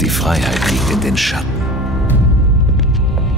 Die Freiheit liegt in den Schatten.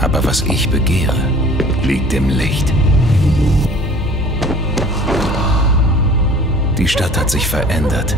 Aber was ich begehre, liegt im Licht. Die Stadt hat sich verändert.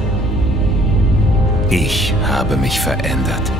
Ich habe mich verändert.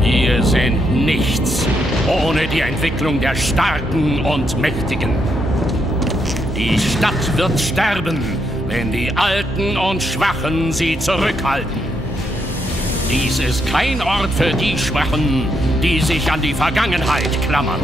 Wir sind nichts ohne die Entwicklung der Starken und Mächtigen. Die Stadt wird sterben, wenn die Alten und Schwachen sie zurückhalten. Dies ist kein Ort für die Schwachen, die sich an die Vergangenheit klammern.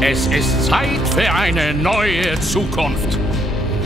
Es ist Zeit für eine neue Zukunft.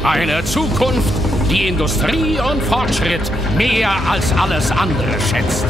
Eine Zukunft, die Industrie und Fortschritt mehr als alles andere schätzt.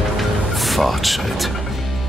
Fortschritt.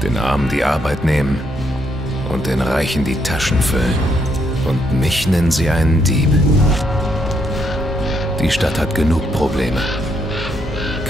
Den Armen die Arbeit nehmen und den Reichen die Taschen füllen. Und mich nennen sie einen Dieb. Die Stadt hat genug Probleme.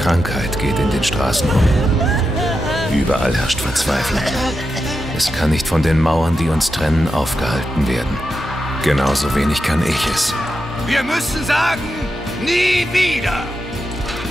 Krankheit geht in den Straßen um. Überall herrscht Verzweiflung. Es kann nicht von den Mauern, die uns trennen, aufgehalten werden. Genauso wenig kann ich es. Wir müssen sagen, nie wieder.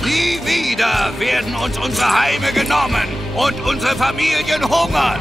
Nie wieder werden uns unsere Heime genommen und unsere Familien hungern.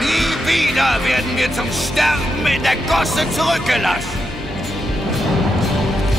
Nie wieder werden wir zum Sterben in der Gosse zurückgelassen.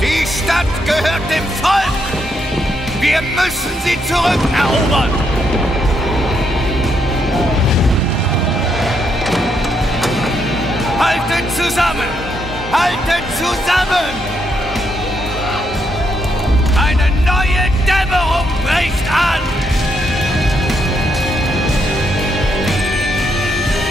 Die Stadt gehört dem Volk. Wir müssen sie zurückerobern. Haltet zusammen! Haltet zusammen!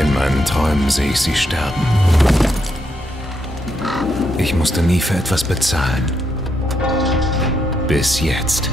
In meinen Träumen sehe ich sie sterben. Ich musste nie für etwas bezahlen. Bis jetzt.